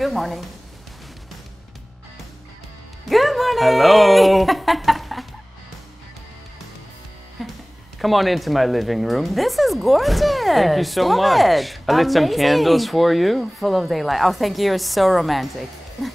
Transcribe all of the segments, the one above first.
Good morning. Good morning. Hello. Come on into my living room. This is gorgeous. Thank you so Love much. It. I lit some candles for you. Full of daylight. Oh, thank you. You're so romantic.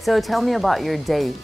so tell me about your day.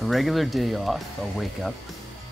A regular day off, I'll wake up,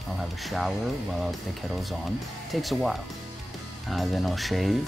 I'll have a shower while the kettle's on. It takes a while. Uh, then I'll shave,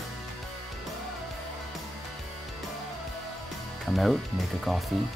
come out, make a coffee.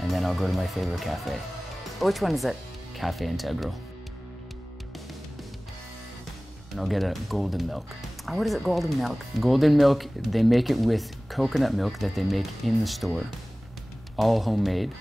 And then I'll go to my favorite cafe, Which one is it? Cafe Integral. And I'll get a golden milk. Oh, what is it? Golden milk. Golden milk, they make it with coconut milk that they make in the store, all homemade.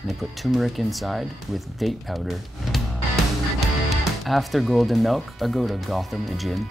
And they put turmeric inside with date powder. After golden milk, I go to Gotham, the gym.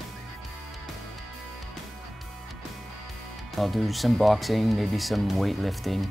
I'll do some boxing, maybe some weightlifting.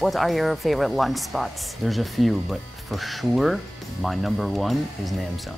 What are your favorite lunch spots? There's a few, but for sure, my number one is Nam Son.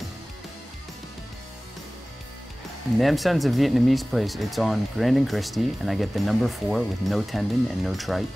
Nam Son's a Vietnamese place. It's on Grand and Chrystie, and I get the number four with no tendon and no tripe.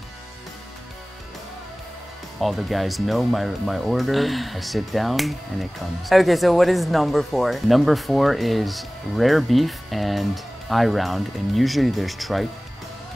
All the guys know my, my order. I sit down and it comes. Okay, so what is number four? Number four is rare beef and eye round, and usually there's tripe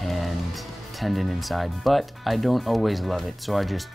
and tendon inside, but I don't always love it, so I just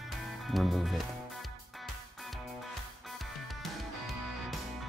remove it.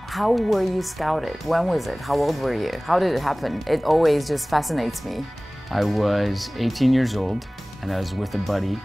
How were you scouted? When was it? How old were you? How did it happen? It always just fascinates me. I was 18 years old and I was with a buddy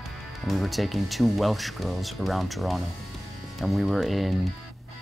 and we were taking two Welsh girls around Toronto. And we were in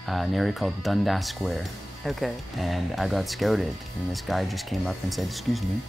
uh, an area called Dundas Square Okay. and I got scouted and this guy just came up and said, excuse me,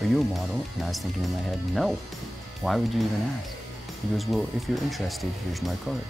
are you a model? And I was thinking in my head, no, why would you even ask? He goes, well, if you're interested, here's my card.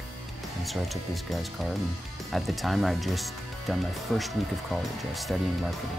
And so I took this guy's card and at the time I'd just done my first week of college. I was studying marketing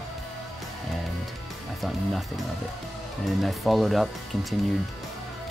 and I thought nothing of it. And I followed up, continued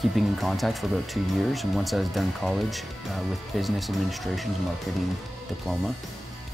keeping in contact for about two years. And once I was done college uh, with business administration's marketing diploma,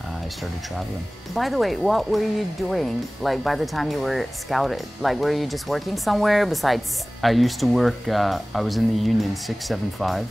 uh, I started traveling. By the way, what were you doing like by the time you were scouted? Like were you just working somewhere besides I used to work, uh, I was in the union 675.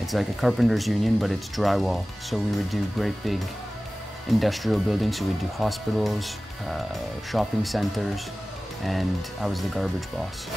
It's like a carpenter's union, but it's drywall. So we would do great big industrial buildings. So we'd do hospitals, uh, shopping centers, and I was the garbage boss.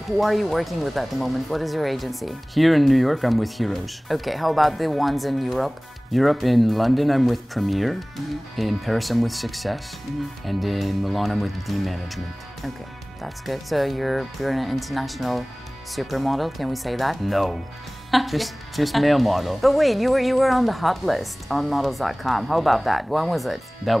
Who are you working with at the moment? What is your agency? Here in New York, I'm with Heroes. Okay, how about the ones in Europe? Europe, in London, I'm with Premier. Mm-hmm. In Paris, I'm with Success. Mm-hmm. And in Milan, I'm with D Management. Okay, that's good. So you're you're an international supermodel, can we say that? No, just just male model. But wait, you were you were on the hot list on models.com. How about that? When was it? That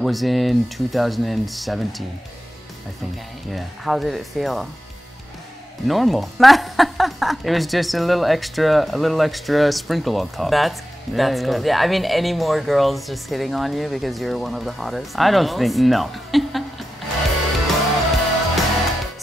was in 2017, I think. Okay. Yeah. How did it feel? Normal. it was just a little extra, a little extra sprinkle on top. That's that's yeah. cool. Yeah, I mean, any more girls just hitting on you because you're one of the hottest? I don't think no.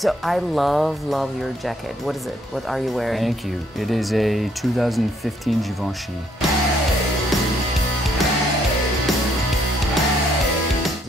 So I love love your jacket. What is it? What are you wearing? Thank you. It is a 2015 Givenchy.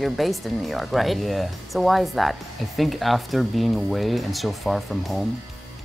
You're based in New York, right? Yeah. So why is that? I think after being away and so far from home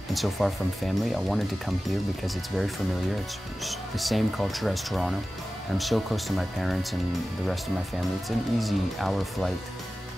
and so far from family, I wanted to come here because it's very familiar. It's s- the same culture as Toronto. I'm so close to my parents and the rest of my family. It's an easy hour flight.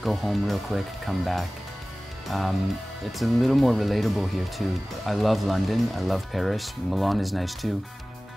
Go home real quick, come back. Um, it's a little more relatable here too. I love London, I love Paris. Milan is nice too,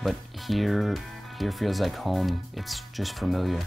but here, here feels like home. It's just familiar.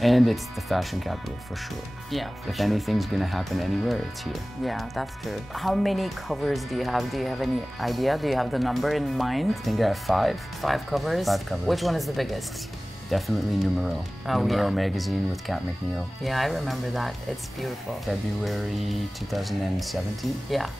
And it's the fashion capital for sure. Yeah. If anything's gonna happen anywhere, it's here. Yeah, that's true. How many covers do you have? Do you have any idea? Do you have the number in mind? I think I have five. Five covers? Five covers. Which one is the biggest? Definitely Numero. Oh, Numero yeah. magazine with Cat McNeil. Yeah, I remember that. It's beautiful. February 2017. Yeah.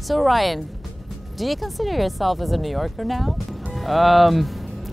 So Ryan, do you consider yourself as a New Yorker now? Um,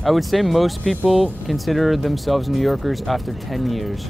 I would say most people consider themselves New Yorkers after 10 years.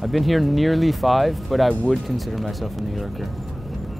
I've been here nearly five, but I would consider myself a New Yorker.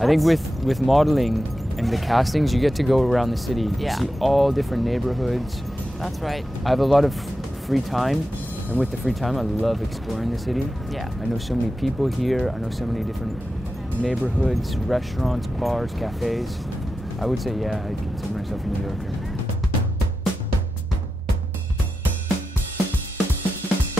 I think with, with modeling and the castings, you get to go around the city, Yeah. see all different neighborhoods. That's right. I have a lot of free time, and with the free time, I love exploring the city. Yeah. I know so many people here. I know so many different neighborhoods, restaurants, bars, cafes. I would say, yeah, I consider myself a New Yorker.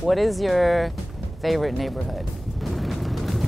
What is your favorite neighborhood?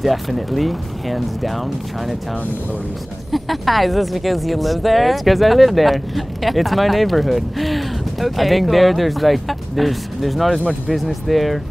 Definitely, hands down, Chinatown, Lower East Side. is this because you live there? It's because I live there. It's my neighborhood. okay, I think there, there's like, there's, there's not as much business there.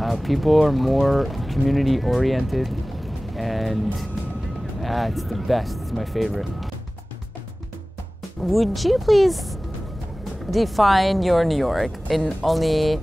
Uh, people are more community oriented, and uh, it's the best. It's my favorite. Would you please define your New York in only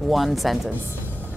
one sentence?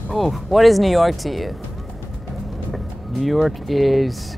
Oh, What is New York to you? New York is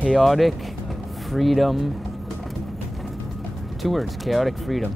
chaotic freedom. Two words: chaotic freedom.